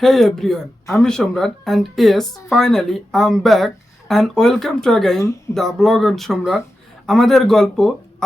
Hey everyone, আমি সম্রাট and yes, finally I'm back and welcome to again the blog on সম্রাট আমাদের গল্প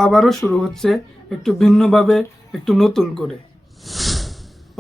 আবারও শুরু হচ্ছে একটু ভিন্নভাবে একটু নতুন করে।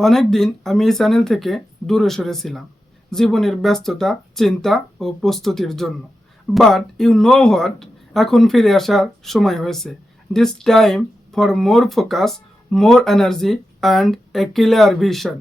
অনেক দিন আমি এই চ্যানেল থেকে দূরে সরেছিলাম জীবনের ব্যস্ততা চিন্তা ও প্রস্তুতির জন্য। বাট ইউ নো হোয়াট এখন ফিরে আসার সময় হয়েছে। This time for more focus more energy and a clear vision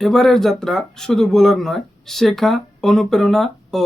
এবারের যাত্রা শুধু ব্লগ নয়, শেখা, অনুপ্রেরণা ও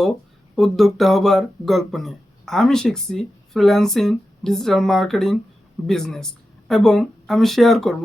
উদ্যোক্তা হবার গল্প নিয়ে। আমি শিখছি ফ্রিল্যান্সিং ডিজিটাল মার্কেটিং বিজনেস এবং আমি শেয়ার করব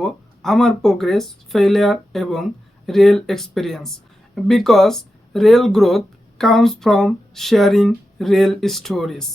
আমার প্রোগ্রেস ফেলিয়ার এবং real experience because real growth comes from sharing real stories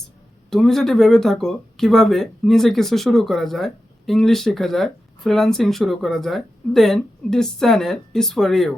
তুমি যদি ভেবে থাকো কীভাবে নিজে কিছু শুরু করা যায়, ইংলিশ শেখা যায় ফ্রিল্যান্সিং শুরু করা যায়। Then this channel is for you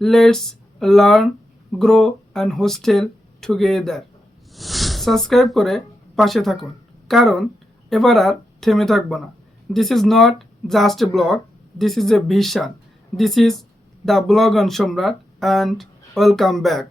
let's learn grow and hustle together subscribe করে পাশে থাকুন। কারণ, এবার আর থেমে থাকব না। This is not just a blog this is a vision this is the blog on Samrat and welcome back